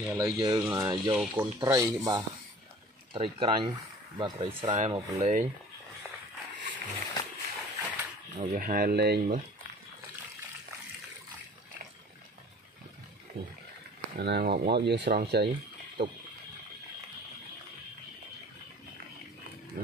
នេះឥឡូវយើងយកកូនត្រីបាទត្រីក្រាញ់បាទត្រីស្រែមកប្រឡេងឲ្យវាហែលលេងមើលអាណាងាប់ងាប់យើងស្រង់ចេញទុក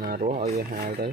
ណារស់ឲ្យវាហែលទៅ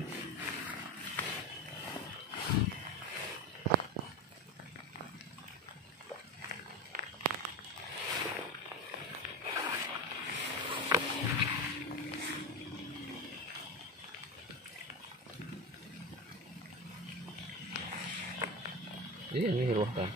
đi như luôn ini ruahkan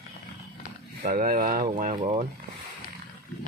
ba lah pemain bon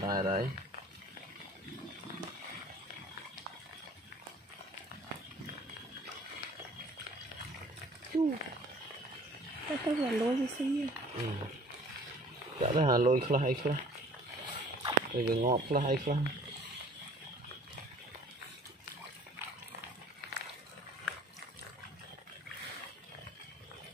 đây đấy chú tất là lôi gì xin ừ. Dạ, Chả là lôi khla hay khla rồi ngọt khla hay khla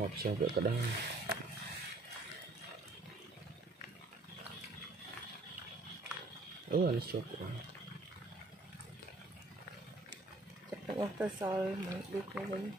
ngọt xeo được cả đây ủa nó sụp quá chắc là ngọt tới sao mà đi cái gì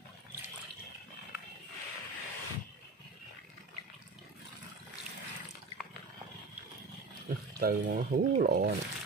từ mà hú lộ này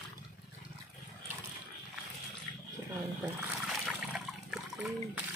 Thank you.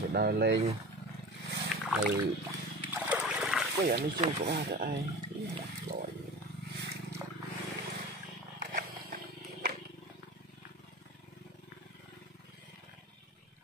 Chị ăn rồi Ừ. Rồi, rồi đào lên từ cái anh đi chung của ba cái ai Lội.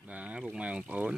បាទពុកម៉ែបងប្អូន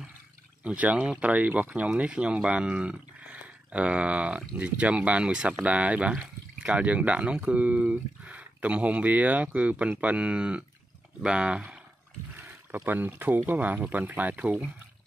អញ្ចឹងត្រីរបស់ខ្ញុំនេះខ្ញុំបានអឺចិញ្ចឹមបានមួយសប្តាហ៍ហើយបាទកាលយើងដាក់នោះគឺទំហំវាគឺប៉ិនប៉ិនបាទប៉ិនធូកបាទប៉ិនផ្លែធូក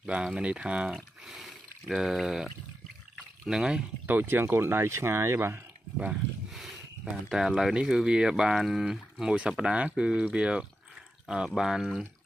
បាទមានន័យថាអឺហ្នឹងហើយតូចជាងកូនដៃឆ្ងាយទេបាទបាទបាទតែឥឡូវនេះគឺវាបានមួយសប្តាហ៍គឺវាអឺបាន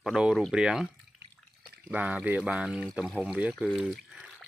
បដូររូបរាងបាទវាបានទំហំវាគឺ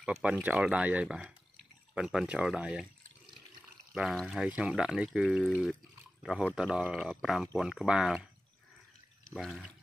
ប៉ប៉ិនចោលដៃហើយបាទប៉ិនប៉ិនចោលដៃហើយបាទហើយខ្ញុំដាក់នេះគឺរហូតទៅដល់5000ក្បាលបាទ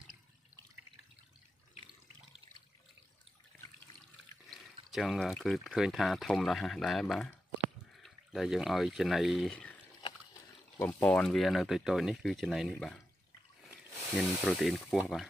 ចឹងគឺឃើញថាធំដល់ហាស់ដែរបាទដែលយើងឲ្យចំណីបំពន់វានៅតូចៗនេះគឺចំណីនេះបាទមានប្រូតេអ៊ីនខ្ពស់បាទ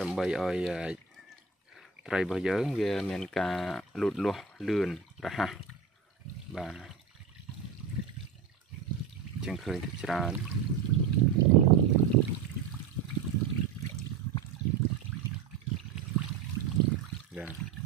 ដើម្បីឲ្យត្រីរបស់យើងវាមានការលូតលាស់លឿនរហ័សបាទចឹងឃើញទៅច្រើនបាទ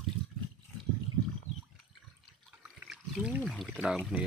យូហើយទៅដើមគ្នា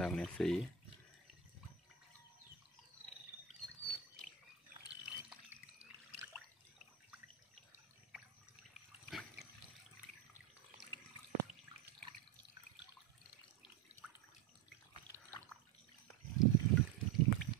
ដើមគ្នាស៊ី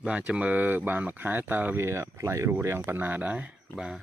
បាទចាំមើលបានមួយខែតើវាផ្លែករូរាងប៉ុណ្ណាដែរបាទ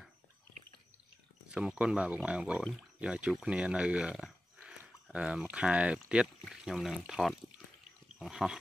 សូមអរគុណបាទបងប្អូនយកជួបគ្នានៅអឺ មួយខែទៀតខ្ញុំនឹងថតបង្ហោះ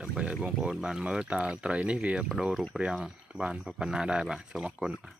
ដើម្បីឲ្យបងប្អូនបានមើលតើត្រីនេះវាបដូររូបរាងបានប៉ុណ្ណាដែរបាទសូមអរគុណបាទ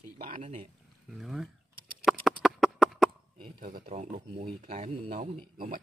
ស៊ីបានណានេះហ្នឹងហើយអេធ្វើក៏ត្រង់ដុសមួយខ្លែមនំនេះងំមិន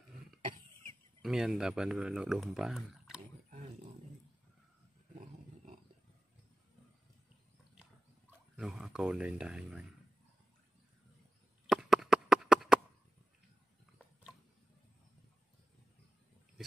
មានតែប៉ុណ្្នឹងលោកដុសមិនបានបាននោះអាកូនលេងដែរមិញវា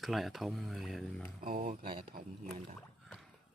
ខ្លាចអាធំហើយមកអូខ្លាចធំមែនតា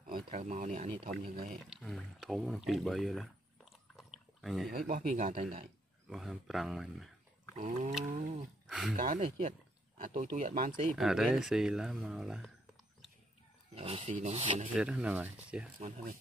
អើយត្រូវមកនេះអានេះធំយ៉ាងហេអឺធំណាស់ពី3ហើយណាអញហើយបោះពីកាតែងតែបោះហាមប្រាំងមិញមកអូកើតទេជាតិអាទុយទុយអត់បានស៊ីអត់ទេស៊ីឡាមកឡាយកស៊ីនោះមិនទេទៀតហ្នឹងហើយចេះមិនទេ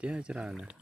ចេះច្រើនណាស់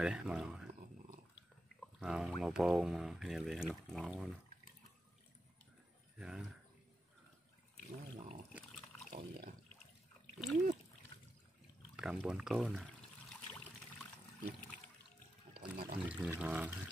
ណនោះហើយដែរមកមកមកពងមកគ្នាវានោះមកនោះយ៉ា nó nó còn dạ 9កូនណា thầm mà នេះ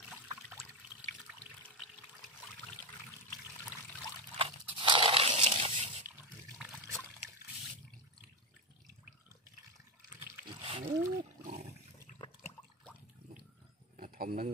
នេះ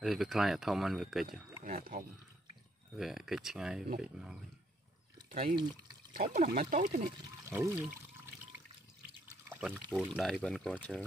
ហ៎ thầm nó នេះវាខ្លាចអាធំมันវាកិច្ច là thầm វាកិច្ចឆ្ងាយវាកិច្ចមកវិញ thấy thấm nó nằm tối thế này អូប៉ិនពូនដៃប៉ិនកជើ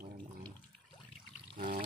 Rồi mà Rồi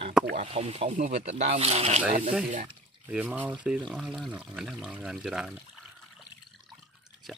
à phụ à thông thông nó về tận đau nào À, đấy, nó đấy. kia ra វាមកស៊ីទាំងអស់ឡើយនោះមិនដែរមកកាន់ច្រើនចាក់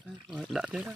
ឲ្យដាក់ទៀតណា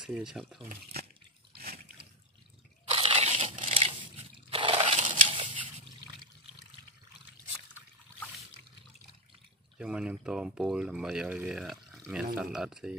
ស៊ីឆាប់ធំចឹងមកខ្ញុំតអំពូលដើម្បីឲ្យវាមានសត្វល្អិតស៊ី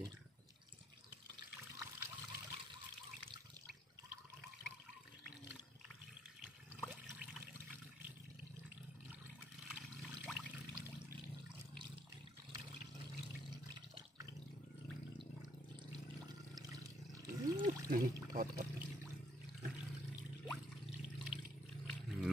Này, thọt thọt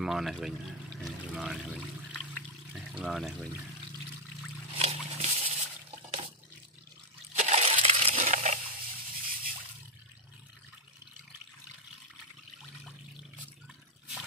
មកនេះវិញនេះមកនេះវិញនេះមកនេះវិញ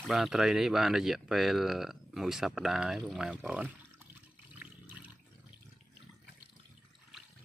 បាទត្រីនេះបានរយៈពេលមួយសប្តាហ៍ហើយពុកម៉ែបងប្អូន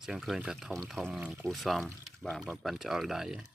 ចឹងឃើញថាធំធំគូសំបាទប៉ុនប៉ុនច្អល់ដៃហើយ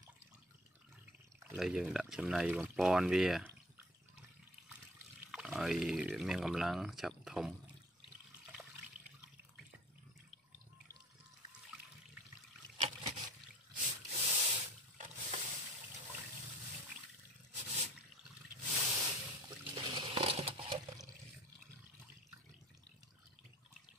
ឥឡូវយើងដាក់ចំណីបំពន់វាឲ្យមានកម្លាំងចាប់ធំ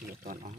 Ừ, đây cái đó Nhiều toàn nó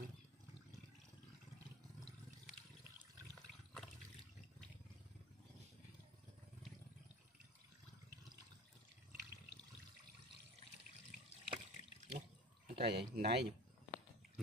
Đây vậy, nãy vậy.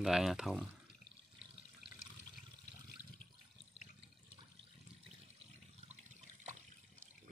ដែរណាធំ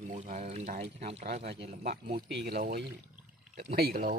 មួយបើដៃឆ្នាំក្រោយបើជាលំបាក់1 2គីឡូអីទឹក3គីឡូ